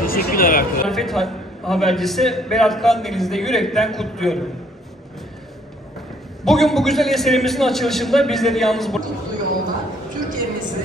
Teşekkürler arkadaşlar. Afet ha- habercisi Berat Kandeniz'i de yürekten kutluyorum. Bugün bu güzel eserimizin açılışında bizleri yalnız bırak- bu yolda Türkiye'mizi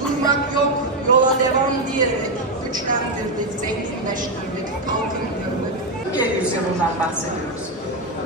durmak yok, yola devam diyerek güçlendirdik, zenginleştirdik, kalkındırdık. Türkiye yüzyılından bahsediyoruz.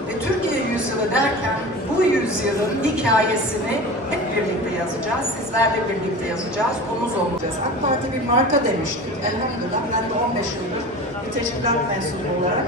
Ve Türkiye yüzyılı derken bu yüzyılın hikayesini hep birlikte yazacağız. Sizlerle birlikte yazacağız. Omuz omuz. AK Parti bir marka demiştik. Elhamdülillah ben de 15 yıldır bir teşkilat mensubu olarak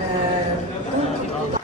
eee bu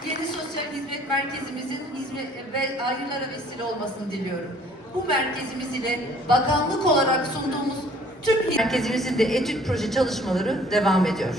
Merkezimizin hizmet ve hayırlara vesile olmasını diliyorum. Bu merkezimiz ile bakanlık olarak sunduğumuz tüm merkezimizin de etüt proje çalışmaları devam ediyor.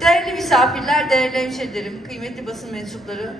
Değerli misafirler, değerli hemşerilerim, kıymetli basın mensupları,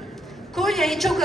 Konya'yı çok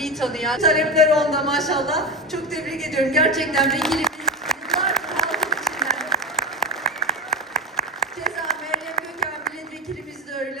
iyi tanıyan, talepler onda maşallah. Çok tebrik ediyorum. Gerçekten vekilimiz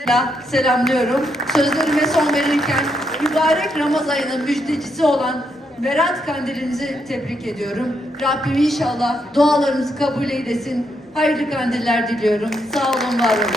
Ya, selamlıyorum. Sözlerime son verirken mübarek Ramazan ayının müjdecisi olan Berat Kandilimizi tebrik ediyorum. Rabbim inşallah dualarımızı kabul eylesin. Hayırlı kandiller diliyorum. Sağ olun, var olun.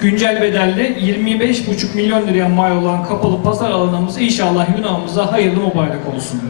güncel bedelle 25,5 milyon liraya mal olan kapalı pazar alanımız inşallah Yunan'ımıza hayırlı mübarek olsun.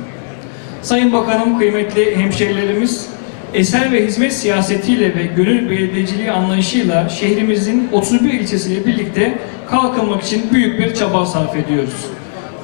Sayın Bakanım, kıymetli hemşehrilerimiz, eser ve hizmet siyasetiyle ve gönül belediyeciliği anlayışıyla şehrimizin 31 ilçesiyle birlikte kalkınmak için büyük bir çaba sarf ediyoruz.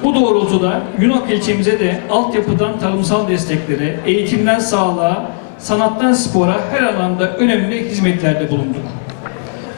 Bu doğrultuda Yunak ilçemize de altyapıdan tarımsal desteklere, eğitimden sağlığa, sanattan spora her alanda önemli hizmetlerde bulunduk.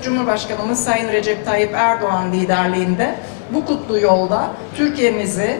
Cumhurbaşkanımız Sayın Recep Tayyip Erdoğan liderliğinde bu kutlu yolda Türkiye'mizi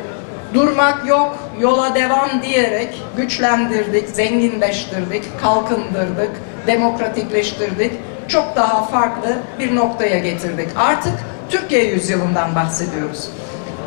durmak yok, yola devam diyerek güçlendirdik, zenginleştirdik, kalkındırdık, demokratikleştirdik. Çok daha farklı bir noktaya getirdik. Artık Türkiye yüzyılından bahsediyoruz.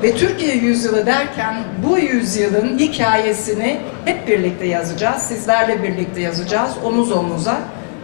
Ve Türkiye yüzyılı derken bu yüzyılın hikayesini hep birlikte yazacağız. Sizlerle birlikte yazacağız. Omuz omuza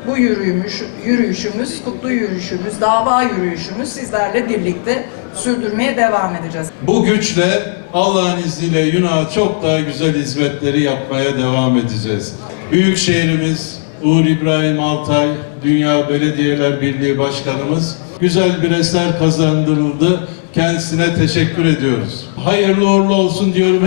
bu yürüyüş, yürüyüşümüz, kutlu yürüyüşümüz, dava yürüyüşümüz sizlerle birlikte sürdürmeye devam edeceğiz. Bu güçle Allah'ın izniyle Yunan'a çok daha güzel hizmetleri yapmaya devam edeceğiz. Büyük şehrimiz Uğur İbrahim Altay, Dünya Belediyeler Birliği Başkanımız güzel bir eser kazandırıldı. Kendisine teşekkür ediyoruz. Hayırlı uğurlu olsun diyorum.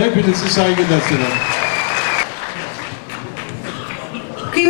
Hepinizi saygıyla selamlıyorum.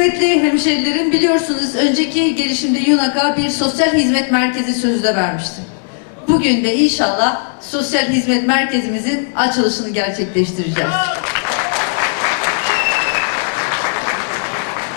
Kıymetli hemşerilerim biliyorsunuz önceki gelişimde YUNAK'a bir sosyal hizmet merkezi sözü de vermiştim. Bugün de inşallah sosyal hizmet merkezimizin açılışını gerçekleştireceğiz.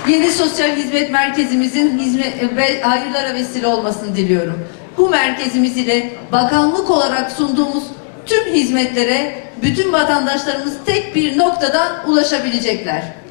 Yeni sosyal hizmet merkezimizin hizmet ve hayırlara vesile olmasını diliyorum. Bu merkezimiz ile bakanlık olarak sunduğumuz tüm hizmetlere bütün vatandaşlarımız tek bir noktadan ulaşabilecekler.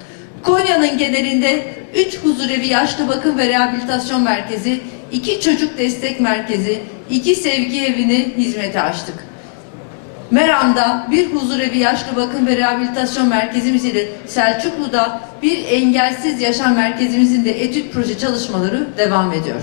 Konya'nın genelinde 3 huzurevi yaşlı bakım ve rehabilitasyon merkezi, 2 çocuk destek merkezi, 2 sevgi evini hizmete açtık. Meram'da bir huzurevi yaşlı bakım ve rehabilitasyon merkezimiz ile Selçuklu'da bir engelsiz yaşam merkezimizin de etüt proje çalışmaları devam ediyor.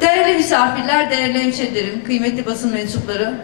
Değerli misafirler, değerli hemşerilerim, kıymetli basın mensupları,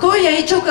Konya'yı çok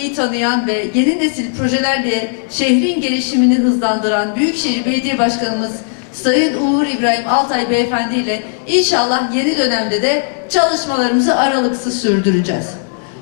iyi tanıyan ve yeni nesil projelerle şehrin gelişimini hızlandıran Büyükşehir Belediye Başkanımız Sayın Uğur İbrahim Altay Beyefendi ile inşallah yeni dönemde de çalışmalarımızı aralıksız sürdüreceğiz.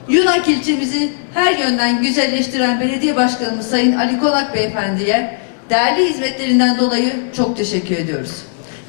Yunak ilçemizi her yönden güzelleştiren Belediye Başkanımız Sayın Ali Konak Beyefendi'ye değerli hizmetlerinden dolayı çok teşekkür ediyoruz.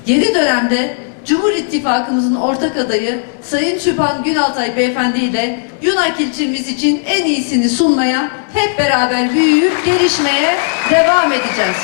Yeni dönemde Cumhur İttifakımızın ortak adayı Sayın Sübhan Günaltay Beyefendi ile Yunak ilçemiz için en iyisini sunmaya hep beraber büyüyüp gelişmeye devam edeceğiz.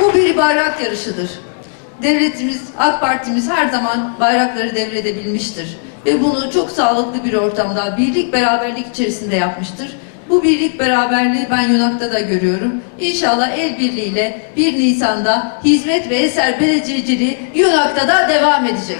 Bu bir bayrak yarışıdır. Devletimiz, AK Partimiz her zaman bayrakları devredebilmiştir. Ve bunu çok sağlıklı bir ortamda, birlik beraberlik içerisinde yapmıştır. Bu birlik beraberliği ben Yunak'ta da görüyorum. İnşallah el birliğiyle 1 Nisan'da hizmet ve eser belediyeciliği Yunak'ta da devam edecek.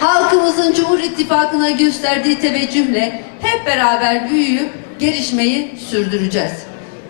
Halkımızın Cumhur İttifakı'na gösterdiği teveccühle hep beraber büyüyüp gelişmeyi sürdüreceğiz.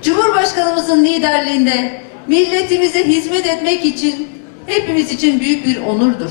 Cumhurbaşkanımızın liderliğinde milletimize hizmet etmek için hepimiz için büyük bir onurdur.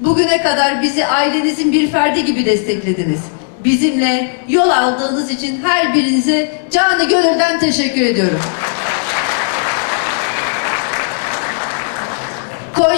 Bugüne kadar bizi ailenizin bir ferdi gibi desteklediniz. Bizimle yol aldığınız için her birinize canı gönülden teşekkür ediyorum.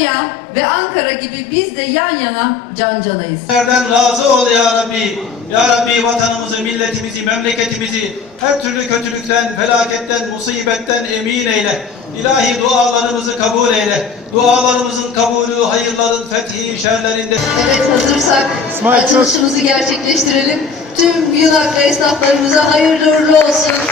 Konya ve Ankara gibi biz de yan yana can canayız. Bizlerden razı ol ya Rabbi. Ya Rabbi vatanımızı, milletimizi, memleketimizi her türlü kötülükten, felaketten, musibetten emin eyle. İlahi dualarımızı kabul eyle. Dualarımızın kabulü, hayırların fethi, şerlerinde Evet hazırsak açılışımızı gerçekleştirelim. Tüm Yunaklı esnaflarımıza hayırlı uğurlu olsun.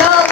Ya